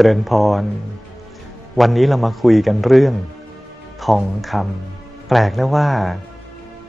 จริญพร วันนี้เรามาคุยกันเรื่องทองคำแปลกนะว่า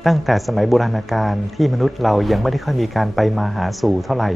ตั้งแต่สมัยโบราณกาลที่มนุษย์เรายังไม่ได้ค่อยมีการไปมาหาสู่เท่าไหร่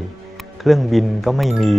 เครื่องบินก็ไม่มี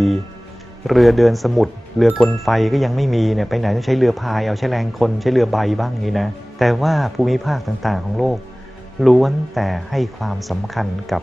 เรือเดินสมุทรเรือกลไฟก็ยังไม่มีเนี่ยไปไหนต้องใช้เรือพายเอาใช้แรงคนใช้เรือใบบ้างนี่นะ แต่ว่าภูมิภาคต่างๆของโลก ล้วนแต่ให้ความสำคัญกับ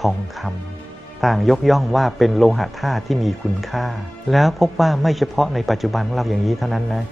ทองคำ ต่างยกย่องว่าเป็นโลหะธาตุที่มีคุณค่า แล้วพบว่าไม่เฉพาะในปัจจุบันของเราอย่างนี้เท่านั้นนะ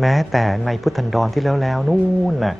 แม้แต่ในพุทธันดรที่แล้วแล้วนู่นน่ะ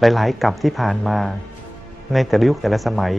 หลายๆกับที่ผ่านมา ในแต่ละยุคแต่ละสมัย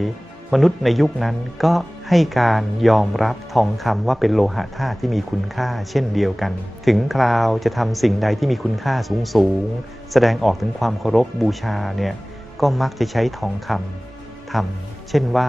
มนุษย์ในยุคนั้นก็ให้การยอมรับทองคำว่าเป็นโลหะธาตุที่มีคุณค่า เช่นเดียวกัน ถึงคราวจะทำสิ่งใดที่มีคุณค่าสูงสูงๆแสดงออกถึงความเคารพบูชาเนี่ยก็มักจะใช้ทองคำทำเช่นว่า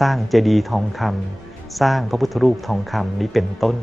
สร้างเจดีย์ทองคำสร้างพระพุทธรูปทองคำนี้เป็นต้น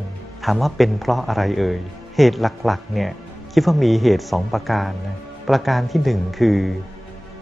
ถามว่าเป็นเพราะอะไรเอ่ย เหตุหลักๆเนี่ยคิดว่ามีเหตุ 2 ประการนะประการที่ 1 คือ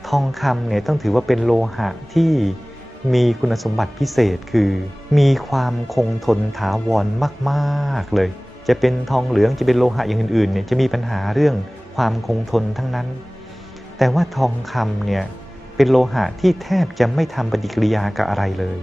ทองคำเนี่ยต้องถือว่าเป็นโลหะที่มีคุณสมบัติพิเศษคือ มีความคงทนถาวรมากๆเลย จะเป็นทองเหลืองจะเป็นโลหะอย่างอื่นๆเนี่ยจะมีปัญหาเรื่องความคงทนทั้งนั้น แต่ว่าทองคำเนี่ย เป็นโลหะที่แทบจะไม่ทำปฏิกิริยากับอะไรเลย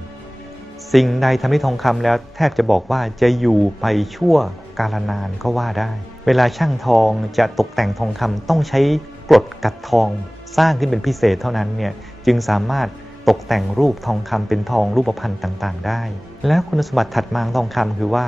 สิ่งใดทำให้ทองคำแล้วแทบจะบอกว่าจะอยู่ไปชั่วกาลนานก็ว่าได้ เวลาช่างทองจะตกแต่งทองคำต้องใช้กรดกัดทองสร้างขึ้นเป็นพิเศษเท่านั้นเนี่ยจึงสามารถตกแต่งรูปทองคำเป็นทองรูปพรรณต่างๆ ได้ แล้วคุณสมบัติถัดมาของทองคำคือว่า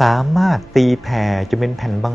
สามารถตีแผ่จนเป็นแผ่นบา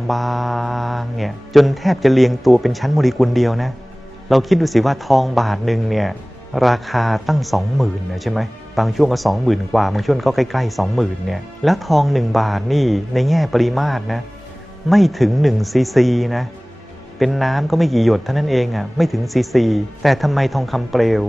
งๆเนี่ยจนแทบจะเรียงตัวเป็นชั้นโมเลกุลเดียวนะ เราคิดดูสิว่าทองบาทหนึ่งเนี่ยราคาตั้ง 20,000นะใช่ไหมบางช่วงก็20,000 กว่า บางช่วงก็ใกล้ๆ20,000เนี่ยแล้วทอง 1 บาทนี่ในแง่ปริมาตรนะไม่ถึง1ซีซีนะเป็นน้ำก็ไม่กี่หยดเท่านั้นเองอะ่ะไม่ถึงซีซีแต่ทำไมทองคำเปลว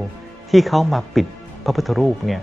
ที่เขามาปิดพระพุทธรูปเนี่ย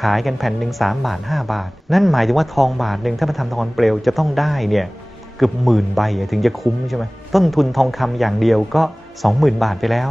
ขายกันแผ่นหนึ่ง3บาท 5 บาท นั่นหมายถึงว่าทองบาทหนึ่งถ้ามาทำทองคำเปลวจะต้องได้เนี่ย เกือบหมื่นใบถึงจะคุ้มใช่ไหมต้นทุนทองคำอย่างเดียวก็ 20,000 บาทไปแล้ว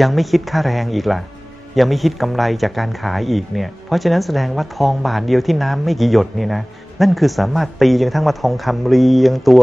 ยังไม่คิดค่าแรงอีกล่ะ ยังไม่คิดกำไรจากการขายอีกเนี่ยเพราะฉะนั้นแสดงว่าทองบาทเดียวที่น้ำไม่กี่หยดเนี่ยนะนั่นคือสามารถตีจนทั่งว่าทองคำเรียงตัว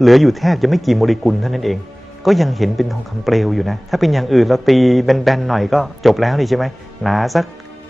เหลืออยู่แทบจะไม่กี่โมเลกุลเท่านั้นเอง ก็ยังเห็นเป็นทองคำเปลวอยู่นะถ้าเป็นอย่างอื่นเราตีแบนๆหน่อยก็จบแล้วนี่ใช่ไหมหนาสัก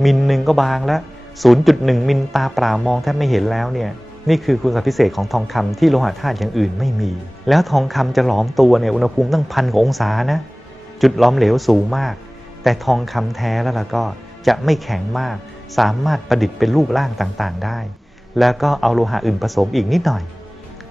มิลหนึ่งก็บางแล้ว0.1 มิลตาเปล่ามองแทบไม่เห็นแล้วเนี่ย นี่คือคุณสมบัติพิเศษของทองคำที่โลหะธาตุอย่างอื่นไม่มี แล้วทองคำจะหลอมตัวเนี่ยอุณหภูมิตั้งพันกว่าองศานะ จุดหล้อมเหลวสูงมาก แต่ทองคำแท้แล้วล่ะก็จะไม่แข็งมาก สามารถประดิษฐ์เป็นรูปร่างต่างๆ ได้ แล้วก็เอาโลหะอื่นผสมอีกนิดหน่อย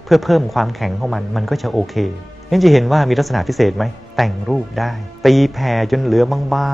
เพื่อเพิ่มความแข็งของมันมันก็จะโอเคนั่นจะเห็นว่ามีลักษณะพิเศษไหม แต่งรูปได้ ตีแผ่จนเหลือบา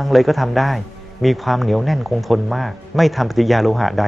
งๆเลยก็ทำได้ มีความเหนียวแน่นคงทนมาก ไม่ทำปฏิกิริยาโลหะใด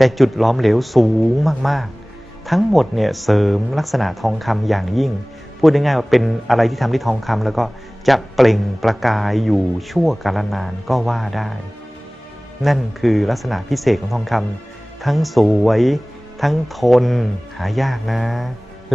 แต่จุดล้อมเหลวสูงมากๆ ทั้งหมดเนี่ยเสริมลักษณะทองคำอย่างยิ่ง พูดง่ายๆว่าเป็นอะไรที่ทำด้วยทองคำแล้วก็จะเปล่งประกายอยู่ชั่วกาลนานก็ว่าได้ นั่นคือลักษณะพิเศษของทองคำทั้งสวย ทั้งทน หายากนะ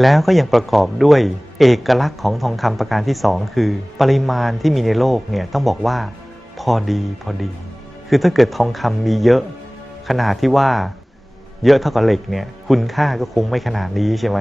แล้วก็ยังประกอบด้วยเอกลักษณ์ของทองคำประการที่ 2 คือ ปริมาณที่มีในโลกเนี่ยต้องบอกว่าพอดีพอดี คือถ้าเกิดทองคำมีเยอะ ขนาดที่ว่าเยอะเท่ากับเหล็กเนี่ยคุณค่าก็คงไม่ขนาดนี้ใช่ไหม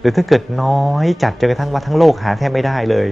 หรือถ้าเกิดน้อยจัดจนกระทั่งว่าทั้งโลกหาแทบไม่ได้เลย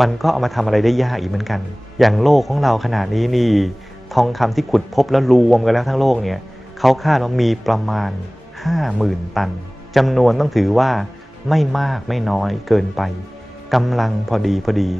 มันก็เอามาทำอะไรได้ยากอีกเหมือนกัน อย่างโลกของเราขนาดนี้นี่ทองคำที่ขุดพบแล้วรวมกันแล้วทั้งโลกเนี่ยเขาคาดว่ามีประมาณ 50,000 ตันจำนวนต้องถือว่าไม่มากไม่น้อยเกินไปกำลังพอดีพอดี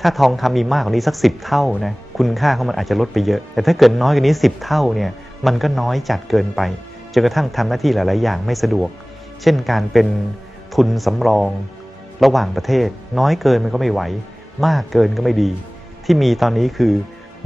ถ้าทองคำมีมากกว่านี้สัก 10 เท่านะคุณค่าของมันอาจจะลดไปเยอะ แต่ถ้าเกิดน้อยกว่านี้ 10 เท่าเนี่ย มันก็น้อยจัดเกินไปจนกระทั่งทำหน้าที่หลาย ๆ อย่างไม่สะดวก เช่นการเป็นทุนสำรองระหว่างประเทศ น้อยเกินมันก็ไม่ไหว มากเกินก็ไม่ดี ที่มีตอนนี้คือ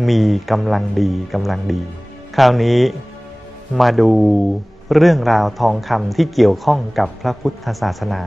มีกำลังดีกำลังดี คราวนี้มาดูเรื่องราวทองคำที่เกี่ยวข้องกับพระพุทธศาสนา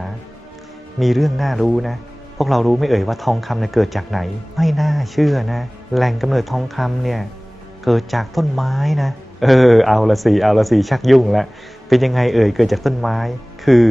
มีเรื่องน่ารู้นะ พวกเรารู้ไม่เอ่ยว่าทองคำเนี่ยเกิดจากไหน ไม่น่าเชื่อนะ แหล่งกำเนิดทองคำเนี่ยเกิดจากต้นไม้นะ เออเอาละสิเอาละสิชักยุ่งแล้วเป็นยังไงเอ่ยเกิดจากต้นไม้ คือ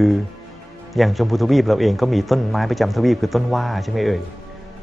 อย่างชมพูทวีปเราเองก็มีต้นไม้ประจำทวีปคือต้นว่าใช่ไหมเอ่ย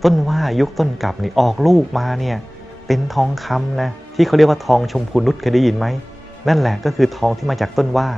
ต้นว่ายุคต้นกลับนี่ออกลูกมาเนี่ยเป็นทองคำนะที่เขาเรียกว่าทองชมพูนุชเคยได้ยินไหมนั่นแหละก็คือทองที่มาจากต้นว่า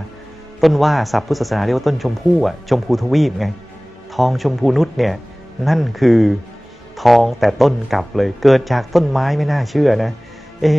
ต้นว่าศัพท์พุทธศาสนาเรียกว่าต้นชมพู่อะชมพูทวีปไง ทองชมพูนุชเนี่ยนั่นคือทองแต่ต้นกลับเลยเกิดจากต้นไม้ไม่น่าเชื่อนะ เอ๊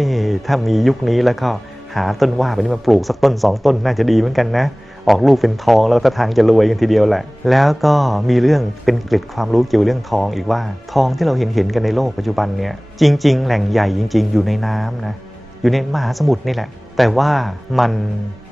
ถ้ามียุคนี้แล้วก็หาต้นว่าแบบนี้มาปลูกสักต้นสองต้นน่าจะดีเหมือนกันนะ ออกลูกเป็นทองแล้วก็ทางจะรวยกันทีเดียวแหละ แล้วก็มีเรื่องเป็นกร็ดความรู้เกี่ยวเรื่องทองอีกว่าทองที่เราเห็นเห็นกันในโลกปัจจุบันเนี่ยจริง ๆ แหล่งใหญ่จริง ๆ อยู่ในน้ำนะอยู่ในมหาสมุทรนี่แหละ แต่ว่ามัน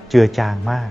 เจือจางมาก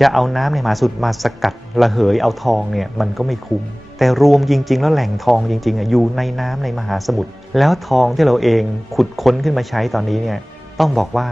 จะเอาน้ำในมหาสมุทรมาสกัดระเหยเอาทองเนี่ยมันก็ไม่คุ้ม แต่รวมจริง ๆ แล้วแหล่งทองจริงๆอยู่ในน้ำในมหาสมุทรแล้วทองที่เราเองขุดค้นขึ้นมาใช้ตอนนี้เนี่ยต้องบอกว่า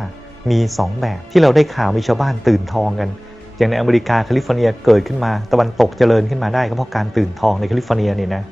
มี 2 แบบที่เราได้ข่าวมีชาวบ้านตื่นทองกัน อย่างในอเมริกาแคลิฟอร์เนียเกิดขึ้นมาตะวันตกเจริญขึ้นมาได้ก็เพราะการตื่นทองในแคลิฟอร์เนียเนี่ยนะ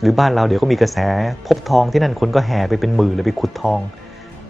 หรือบ้านเราเดี๋ยวก็มีกระแสพบทองที่นั่นคนก็แห่ไปเป็นหมื่นเลยไปขุดทอง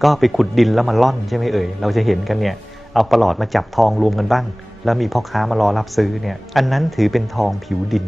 ก็ไปขุดดินแล้วมาล่อนใช่ไหมเอ่ยเราจะเห็นกันเนี่ยเอาประหลอดมาจับทองรวมกันบ้าง แล้วมีพ่อค้ามารอรับซื้อเนี่ยอันนั้นถือเป็นทองผิวดิน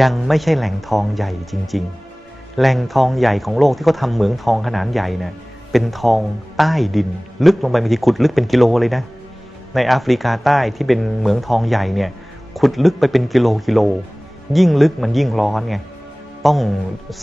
ยังไม่ใช่แหล่งทองใหญ่จริง ๆ แหล่งทองใหญ่ของโลกที่เขาทำเหมืองทองขนาดใหญ่เนี่ยเป็นทองใต้ดิน ลึกลงไปบางทีขุดลึกเป็นกิโลเลยนะในแอฟริกาใต้ที่เป็นเหมืองทองใหญ่เนี่ยขุดลึกไปเป็นกิโลกิโล ยิ่งลึกมันยิ่งร้อนไงต้อง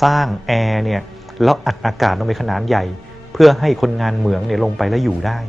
สร้างแอร์เนี่ยแล้วอัดอากาศลงไปขนาดใหญ่ เพื่อให้คนงานเหมืองเนี่ยลงไปแล้วอยู่ได้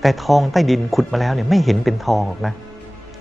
แต่ทองใต้ดินขุดมาแล้วเนี่ยไม่เห็นเป็นทองหรอกนะ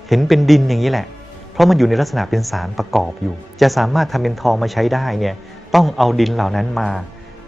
เห็นเป็นดินอย่างนี้แหละ เพราะมันอยู่ในลักษณะเป็นสารประกอบอยู่ จะสามารถทำเป็นทองมาใช้ได้เนี่ยต้องเอาดินเหล่านั้นมา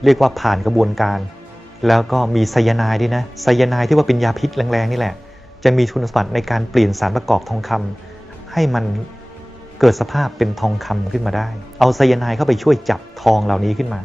เรียกว่าผ่านกระบวนการ แล้วก็มีไซยาไนด์ด้วยนะไซยาไนด์ที่ว่าเป็นยาพิษแรงๆนี่แหละ จะมีคุณสมบัติในการเปลี่ยนสารประกอบทองคำให้มันเกิดสภาพเป็นทองคำขึ้นมาได้ เอาไซยาไนด์เข้าไปช่วยจับทองเหล่านี้ขึ้นมา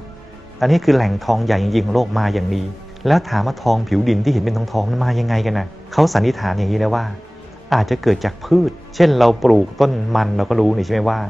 อันนี้คือแหล่งทองใหญ่จริงๆของโลกมาอย่างนี้แล้วถามว่าทองผิวดินที่เห็นเป็นทองทองนั้นมายังไงกันนะเขาสันนิษฐานอย่างนี้นะว่า อาจจะเกิดจากพืช เช่นเราปลูกต้นมันเราก็รู้นี่ใช่ไหมว่า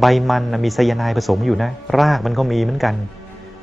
ใบมันมีไซยาไนด์ผสมอยู่นะ รากมันก็มีเหมือนกัน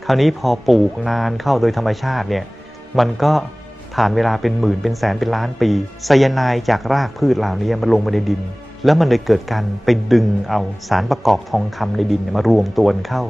คราวนี้พอปลูกนานเข้าโดยธรรมชาติเนี่ยมันก็ผ่านเวลาเป็นหมื่นเป็นแสนเป็นล้านปีไซยาไนด์จากรากพืชเหล่านี้มันลงมาในดิน แล้วมันเลยเกิดการไปดึงเอาสารประกอบทองคำในดินมารวมตัวกันเข้า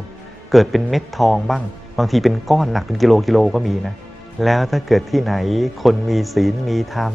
เกิดเป็นเม็ดทองบ้าง บางทีเป็นก้อนหนักเป็นกิโลกิโลก็มีนะแล้วถ้าเกิดที่ไหนคนมีศีลมีธรรม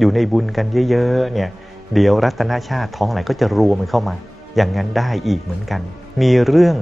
อยู่ในบุญกันเยอะๆเนี่ยเดี๋ยวรัตนชาติท้องไหลก็จะรวมมันเข้ามา อย่างนั้นได้อีกเหมือนกัน มีเรื่อง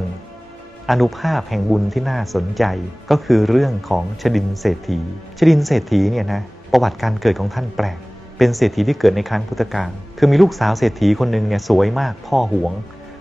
อนุภาพแห่งบุญที่น่าสนใจก็คือเรื่องของชดินเศรษฐี ชดินเศรษฐีเนี่ยนะประวัติการเกิดของท่านแปลก เป็นเศรษฐีที่เกิดในครั้งพุทธกาลคือมีลูกสาวเศรษฐีคนหนึ่งเนี่ยสวยมากพ่อหวง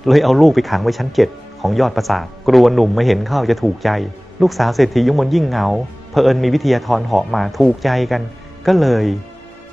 เลยเอาลูกไปขังไว้ชั้นเจ็ดของยอดปราสาทกลัวหนุ่มมาเห็นเข้าจะถูกใจ ลูกสาวเศรษฐียมนยิ่งเหงาเผอิญมีวิทยาธรเหาะมาถูกใจกัน ก็เลย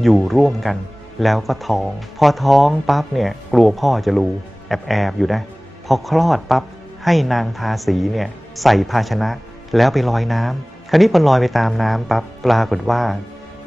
อยู่ร่วมกัน แล้วก็ท้อง พอท้องปั๊บเนี่ยกลัวพ่อจะรู้แอบแอบๆอยู่นะ พอคลอดปั๊บให้นางทาสีเนี่ยใส่ภาชนะแล้วไปลอยน้ำคราวนี้พอลอยไปตามน้ำปั๊บปรากฏว่า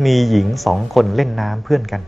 มีหญิงสองคนเล่นน้ำเพื่อนกัน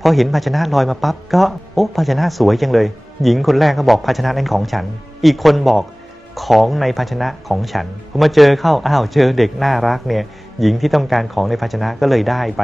พอเห็นภาชนะลอยมาปั๊บก็โอ้ภาชนะสวยจังเลย หญิงคนแรกก็บอกภาชนะนั้นของฉัน อีกคนบอกของในภาชนะของฉันพอมาเจอเข้าอ้าวเจอเด็กน่ารักเนี่ยหญิงที่ต้องการของในภาชนะก็เลยได้ไป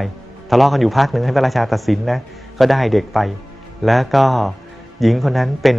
ทะเลาะกันอยู่พักหนึ่งให้พระราชาตัดสินนะก็ได้เด็กไป แล้วก็หญิงคนนั้นเป็น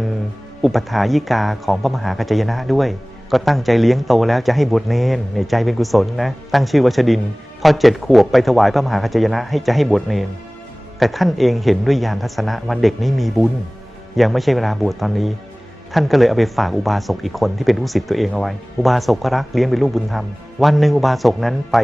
อุปถายิกาของพระมหากัจจยนะด้วย ก็ตั้งใจเลี้ยงโตแล้วจะให้บวชเนนในใจเป็นกุศลนะตั้งชื่อวัชดิน พอเจ็ดขวบไปถวายพระมหากัจจยนะให้จะให้บวชเนน แต่ท่านเองเห็นด้วยญาณทัศนะว่าเด็กนี้มีบุญ ยังไม่ใช่เวลาบวชตอนนี้ ท่านก็เลยเอาไปฝากอุบาสกอีกคนที่เป็นลูกศิษย์ตัวเองเอาไว้ อุบาสกก็รักเลี้ยงเป็นลูกบุญธรรม วันหนึ่งอุบาสกนั้นไป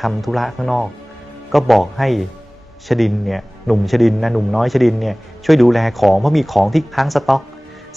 ทำธุระข้างนอก ก็บอกให้ชดินเนี่ยหนุ่มชดินนะหนุ่มน้อยชดินเนี่ยช่วยดูแลของเพราะมีของที่ค้างสต็อก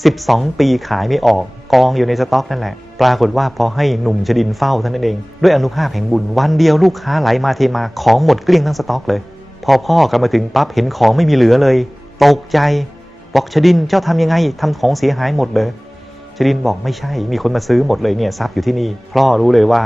12 ปีขายไม่ออกกองอยู่ในสต็อกนั่นแหละ ปรากฏว่าพอให้หนุ่มชดินเฝ้าท่านั้นเอง ด้วยอนุภาพแห่งบุญวันเดียวลูกค้าไหลมาเทมาของหมดเกลี้ยงทั้งสต็อกเลย พอพ่อกลับมาถึงปั๊บเห็นของไม่มีเหลือเลย ตกใจ บอกชดินเจ้าทำยังไงทำของเสียหายหมดเลยชดินบอกไม่ใช่มีคนมาซื้อหมดเลยเนี่ยทรัพย์อยู่ที่นี่พ่อรู้เลยว่า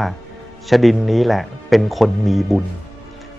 ชดินนี้แหละเป็นคนมีบุญ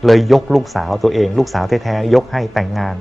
เลยยกลูกสาวตัวเอง ลูกสาวแท้ๆยกให้แต่งงาน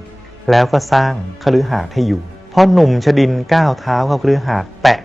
แล้วก็สร้างคฤหาสน์ให้อยู่พ่อหนุ่มชดินก้าวเท้าเข้าคฤหาสน์แตะ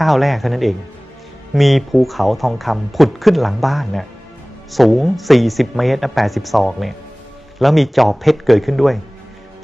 ก้าวแรกเท่านั้นเอง มีภูเขาทองคำผุดขึ้นหลังบ้านเนี่ยสูง 40 เมตรนะ80ศอกเนี่ยแล้วมีจอบเพชรเกิดขึ้นด้วย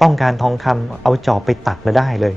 ต้องการทองคำเอาจอบไปตักแล้วได้เลย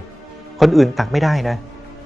คนอื่นตักไม่ได้นะ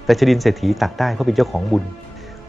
แต่ชดินเศรษฐีตักได้เพราะเป็นเจ้าของบุญ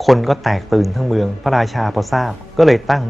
คนก็แตกตื่นทั้งเมือง พระราชาพอทราบก็เลยตั้ง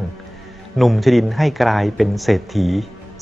หนุ่มชดินให้กลายเป็นเศรษฐี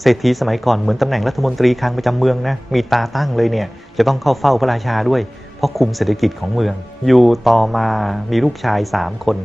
เศรษฐีสมัยก่อนเหมือนตำแหน่งรัฐมนตรีคลังประจำเมืองนะ มีตาตั้งเลยเนี่ย จะต้องเข้าเฝ้าพระราชาด้วย เพราะคุมเศรษฐกิจของเมือง อยู่ต่อมามีลูกชายสามคน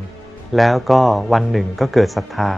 แล้วก็วันหนึ่งก็เกิดศรัทธา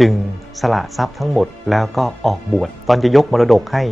จึงสละทรัพย์ทั้งหมดแล้วก็ออกบวช ตอนจะยกมรดกให้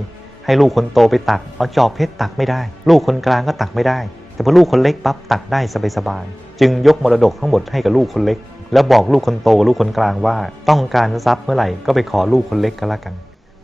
ให้ลูกคนโตไปตัก เอาจอบเพชรตักไม่ได้ ลูกคนกลางก็ตักไม่ได้ แต่พอลูกคนเล็กปั๊บตักได้สบายๆจึงยกมรดกทั้งหมดให้กับลูกคนเล็ก แล้วบอกลูกคนโตลูกคนกลางว่า ต้องการทรัพย์เมื่อไหร่ก็ไปขอลูกคนเล็กก็แล้วกัน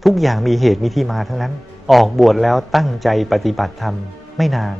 ทุกอย่างมีเหตุมีที่มาทั้งนั้น ออกบวชแล้วตั้งใจปฏิบัติธรรมไม่นาน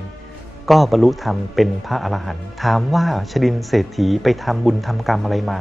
ก็บรรลุธรรมเป็นพระอรหันต์ถามว่าชดินเศรษฐีไปทำบุญทำกรรมอะไรมา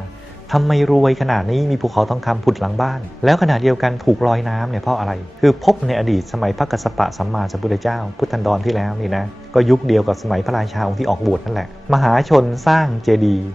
ทำไมรวยขนาดนี้มีภูเขาทองคำผุดหลังบ้าน แล้วขณะเดียวกันถูกลอยน้ำเนี่ยเพราะอะไร คือพบในอดีตสมัยพระกัสสปะสัมมาสัมพุทธเจ้า พุทธันดรที่แล้วนี่นะก็ยุคเดียวกับสมัยพระราชาองค์ที่ออกบวชนั่นแหละ มหาชนสร้างเจดีย์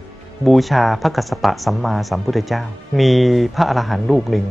บูชาพระกัสสปะสัมมาสัมพุทธเจ้า มีพระอรหันต์รูปหนึ่ง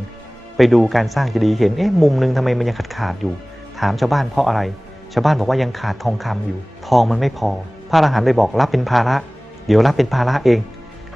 ไปดูการสร้างเจดีย์เห็นเอ๊ะมุมหนึ่งทำไมมันยังขาดขาดอยู่ ถามชาวบ้านเพราะอะไร ชาวบ้านบอกว่ายังขาดทองคำอยู่ ทองมันไม่พอ พระอรหันต์เลยบอกรับเป็นภาระ เดี๋ยวรับเป็นภาระเอง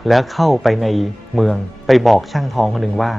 แล้วเข้าไปในเมืองไปบอกช่างทองคนหนึ่งว่า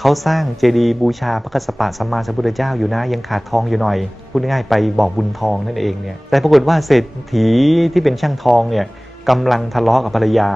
เขาสร้างเจดีย์บูชาพระกัสสปะสัมมาสัมพุทธเจ้าอยู่นะยังขาดทองอยู่หน่อยพูดง่ายๆไปบอกบุญทองนั่นเองเนี่ยแต่ปรากฏว่าเศรษฐีที่เป็นช่างทองเนี่ยกำลังทะเลาะกับภรรยา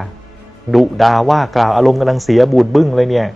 ดุดาว่ากล่าวอารมณ์กำลังเสียบูดบึ้งเลยเนี่ย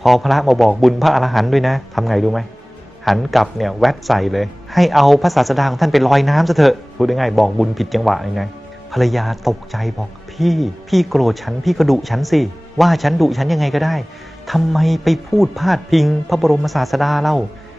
พอพระมาบอกบุญพระอรหันต์ด้วยนะทำไงรู้ไหมหันกลับเนี่ยแวดใส่เลย ให้เอาพระศาสดาของท่านไปลอยน้ำซะเถอะพูดง่ายๆบอกบุญผิดจังหวะยังไงภรรยาตกใจบอก พี่พี่โกรธฉันพี่ก็ดุฉันสิว่าฉันดุฉันยังไงก็ได้ทำไมไปพูดพาดพิง พระบรมศาสดาเล่า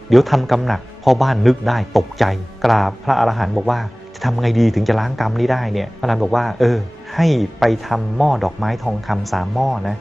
เดี๋ยวทำกรรมหนักพ่อบ้านนึกได้ตกใจ กราบพระอรหันต์บอกว่าจะทำไงดีถึงจะล้างกรรมนี้ได้เนี่ยพระอรหันต์บอกว่า เออ ให้ไปทำหม้อดอกไม้ทองคำสามหม้อนะ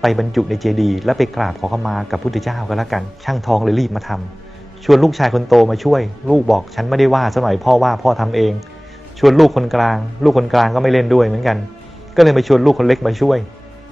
ไปบรรจุในเจดีย์แล้วไปกราบขอเข้ามากับพุทธเจ้าก็แล้วกัน ช่างทองเลยรีบมาทำชวนลูกชายคนโตมาช่วย ลูกบอกฉันไม่ได้ว่าซะหน่อยพ่อว่าพ่อทำเอง ชวนลูกคนกลาง ลูกคนกลางก็ไม่เล่นด้วยเหมือนกัน ก็เลยไปชวนลูกคนเล็กมาช่วย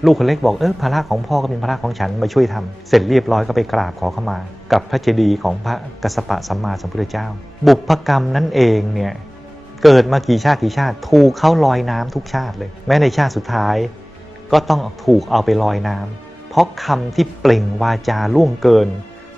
ลูกคนเล็กบอกเออภาระของพ่อก็เป็นภาระของฉันมาช่วยทำเสร็จเรียบร้อยก็ไปกราบขอเข้ามา กับพระเจดีย์ของพระกัสสปะสัมมาสัมพุทธเจ้า บุพกรรมนั่นเองเนี่ยเกิดมากี่ชาติกี่ชาติ ถูกเข้าลอยน้ำทุกชาติเลย แม้ในชาติสุดท้าย ก็ต้องถูกเอาไปลอยน้ำเพราะคำที่เปล่งวาจาล่วงเกิน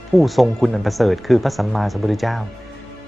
ผู้ทรงคุณอันประเสริฐคือพระสัมมาสัมพุทธเจ้า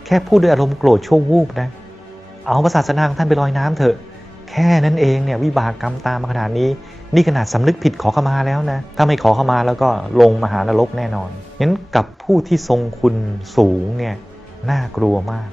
แค่พูดด้วยอารมณ์โกรธชั่ววูบนะ เอาพระศาสนาของท่านไปลอยน้ำเถอะ แค่นั้นเองเนี่ยวิบากกรรมตามมาขนาดนี้ นี่ขนาดสำนึกผิดขอเข้ามาแล้วนะ ถ้าไม่ขอเข้ามาแล้วก็ลงมหานรกแน่นอนงั้นกับผู้ที่ทรงคุณสูงเนี่ยน่ากลัวมาก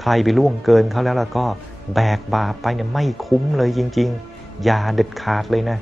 ใครไปล่วงเกินเขาแล้วแล้วก็แบกบาปไปเนี่ยไม่คุ้มเลยจริง ๆ อย่าเด็ดขาดเลยนะ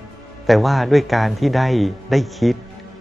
แต่ว่าด้วยการที่ได้ได้คิด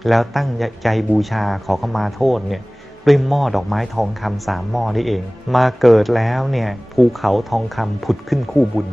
แล้วตั้งใจบูชาขอเข้ามาโทษเนี่ยด้วยหม้อดอกไม้ทองคำสามหม้อนี่เอง มาเกิดแล้วเนี่ยภูเขาทองคำผุดขึ้นคู่บุญ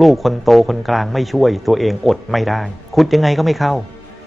ลูกคนโตคนกลางไม่ช่วย ตัวเองอดไม่ได้ ขุดยังไงก็ไม่เข้า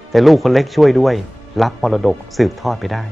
แต่ลูกคนเล็กช่วยด้วย รับมรดกสืบทอดไปได้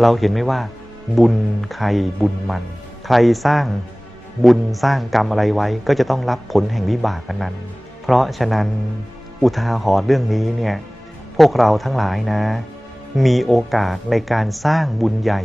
เราเห็นไหมว่า บุญใครบุญมัน ใครสร้างบุญสร้างกรรมอะไรไว้ ก็จะต้องรับผลแห่งวิบากนั้น เพราะฉะนั้นอุทาหรณ์เรื่องนี้เนี่ยพวกเราทั้งหลายนะ มีโอกาสในการสร้างบุญใหญ่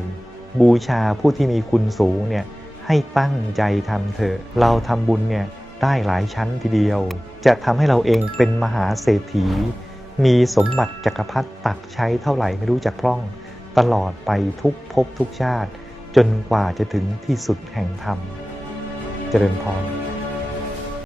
บูชาผู้ที่มีคุณสูงเนี่ยให้ตั้งใจทำเถอะเราทำบุญเนี่ย ได้หลายชั้นทีเดียว จะทำให้เราเองเป็นมหาเศรษฐี มีสมบัติจักรพรรดิตักใช้เท่าไหร่ไม่รู้จักพร่อง ตลอดไปทุกภพทุกชาติ จนกว่าจะถึงที่สุดแห่งธรรม เจริญพร